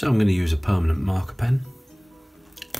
So I'm going to use a permanent marker pen.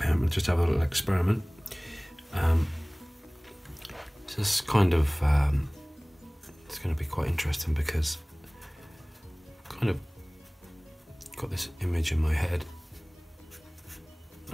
Um, just have a little experiment. Um, this is kind of um, it's going to be quite interesting because I've kind of got this image in my head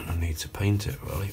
and I need to paint it really.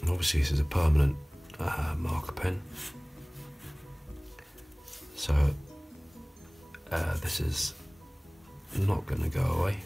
And obviously this is a permanent uh, marker pen. So uh, this is not going to go away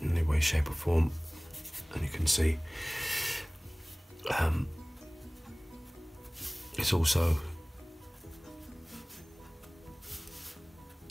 in any way, shape or form. And you can see um, it's also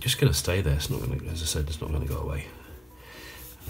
just going to stay there. It's not going to, as I said, it's not going to go away.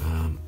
Um,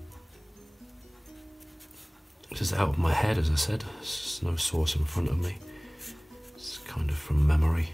this is out of my head, as I said. There's no source in front of me. Kind of from memory.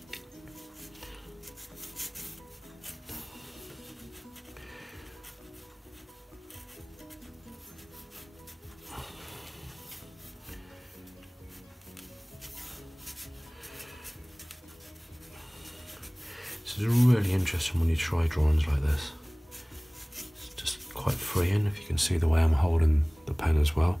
This is really interesting when you try drawings like this. It's just quite freeing if you can see the way I'm holding the pen as well.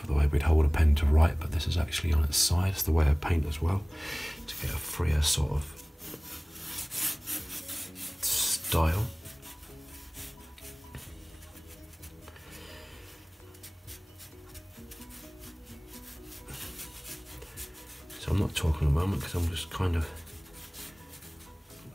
For the way we'd hold a pen to write, but this is actually on its side. It's the way I paint as well to get a freer sort of style. So I'm not talking a moment because I'm just kind of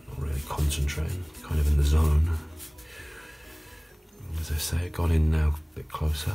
not really concentrating, kind of in the zone. As I say, got in now a bit closer.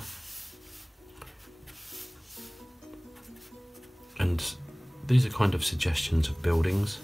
These are kind of suggestions of buildings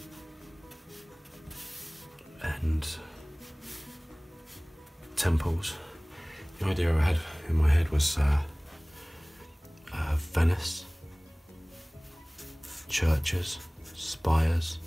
and temples. The idea I had in my head was uh, uh, Venice, churches, spires.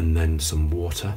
And then some water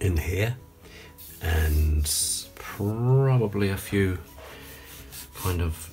in here, and probably a few kind of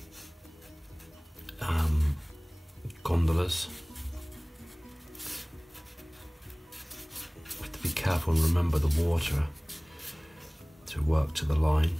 um, gondolas. have to be careful and remember the water to work to the line.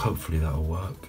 Hopefully that'll work.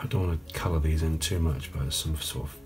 I don't want to colour these in too much, but there's some sort of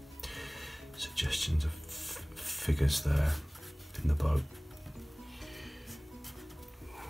suggestions of figures there in the boat.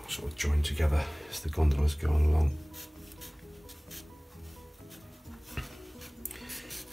Sort of joined together as the gondolas going along.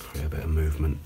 Create a bit of movement.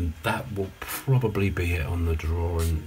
And that will probably be it on the drawing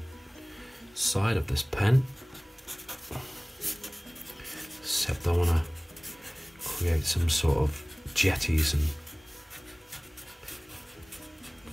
side of this pen. Except I want to create some sort of jetties and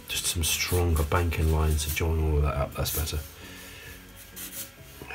just some stronger banking lines to join all of that up that's better.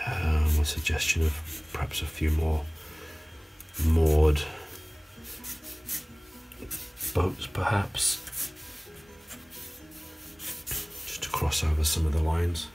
Um, a suggestion of perhaps a few more moored boats perhaps cross over some of the lines.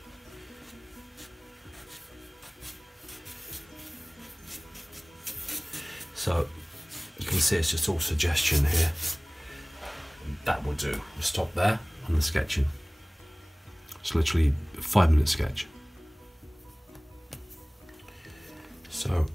So you can see it's just all suggestion here. That will do. We'll stop there on the sketching. It's literally a five minute sketch. So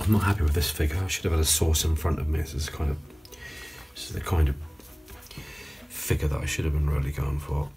I'm not happy with this figure. I should have had a source in front of me. This is kind of this is the kind of figure that I should have been really going for.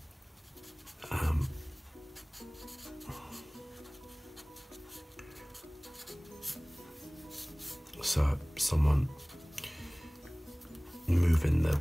Moving the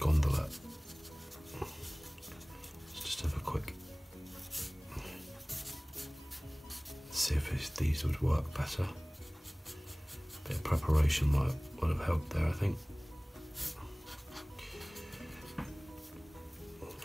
gondola. Let's just have a quick see if these would work better. A bit of preparation might would have helped there, I think.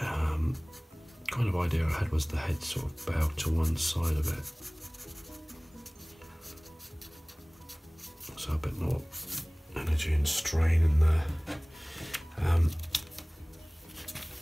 Um, kind of idea I had was the head sort of bowed to one side of it. So a bit more energy and strain in there. Um,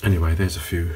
anyway, there's a few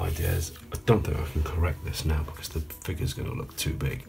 ideas. I don't think I can correct this now because the figure's going to look too big.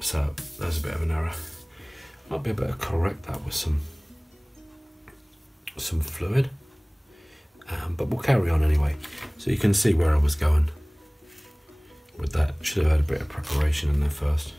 So there's a bit of an error. Might be able to correct that with some some fluid, um, but we'll carry on anyway. So you can see where I was going with that. Should have had a bit of preparation in there first.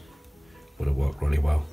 Would have worked really well.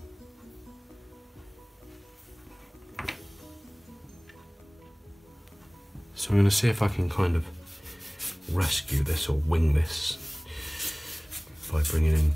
So I'm going to see if I can kind of rescue this or wing this by bringing in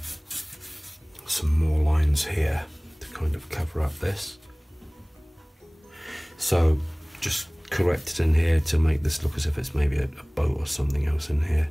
some more lines here to kind of cover up this. So just correct it in here to make this look as if it's maybe a, a boat or something else in here.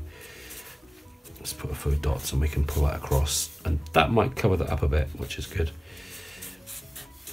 Let's put a few dots and we can pull that across and that might cover that up a bit, which is good.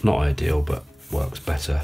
Not ideal, but works better.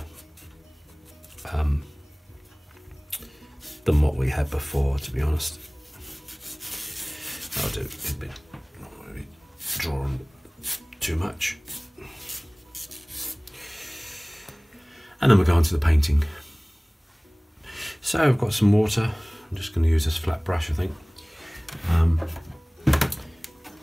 Um, than what we had before, to be honest. I'll do a bit, maybe drawing too much. And then we're going to the painting. So I've got some water. I'm just going to use this flat brush, I think. Um,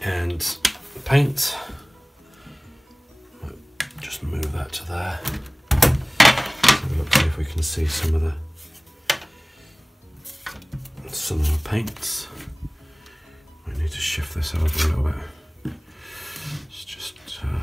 and paint. Just move that to there. Let's see if we can see some of the some of the paints. I need to shift this over a little bit. Let's just uh,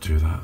do that.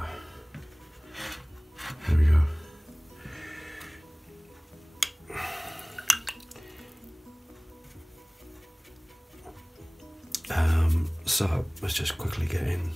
Um, so let's just quickly get in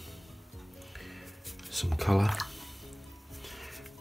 some colour.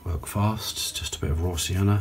Work fast, it's just a bit of raw sienna.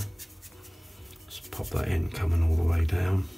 Just pop that in coming all the way down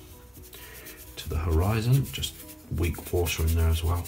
to the horizon. Just weak water in there as well.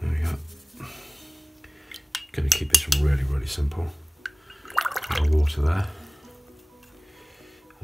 There we go. To keep this really really simple. The water there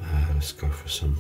uh, let's go for some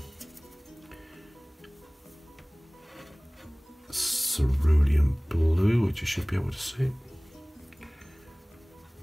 cerulean blue which you should be able to see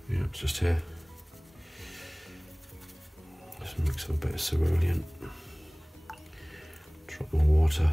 yeah, it's just here. Just mix a bit of cerulean. Drop more water.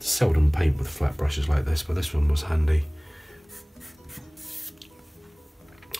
Seldom paint with flat brushes like this, but this one was handy.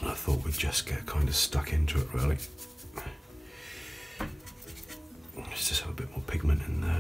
I thought we'd just get kind of stuck into it really.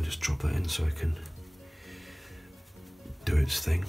Just drop that in so I can do its thing.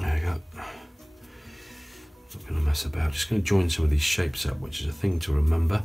There you go. Not going to mess about. Just going to join some of these shapes up, which is a thing to remember.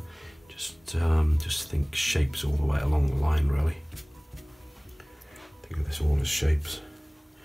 Just, um, just think shapes all the way along the line, really. Think of this all as shapes.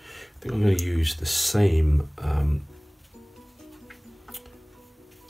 I think I'm going to use the same um,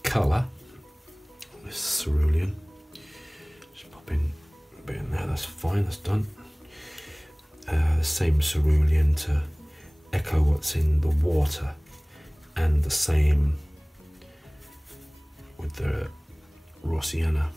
colour, this cerulean. Bit in there, that's fine, that's done. Uh, the same cerulean to echo what's in the water and the same with the raw sienna.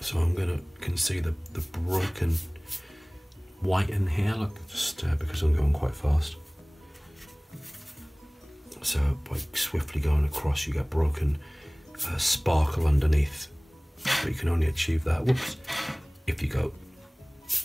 So I'm gonna can see the, the broken white in here, look, just uh, because I'm going quite fast. So by swiftly going across, you get broken uh, sparkle underneath. But you can only achieve that, whoops, if you go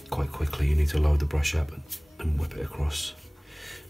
quite quickly. You need to load the brush up and, and whip it across.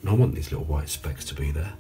And I want these little white specks to be there.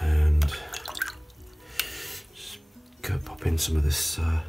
And just go pop in some of this uh,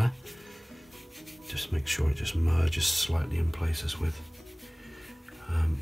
uh. Just make sure it just merges slightly in places with um,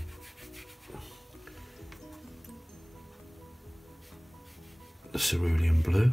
the cerulean blue.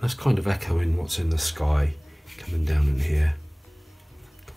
That's kind of echoing what's in the sky coming down in here.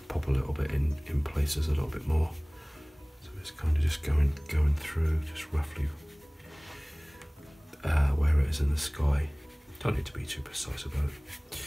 Pop a little bit in, in places a little bit more. So it's kind of just going going through, just roughly uh, where it is in the sky. Don't need to be too precise about it.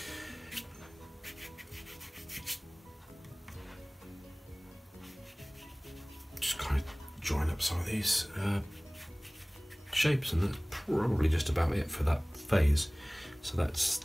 Join up some of these uh, shapes, and that's probably just about it for that phase. So that's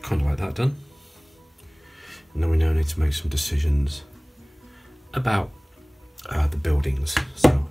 kind of like that done. And then we now need to make some decisions about uh, the buildings. So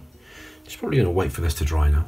just probably going to wait for this to dry now.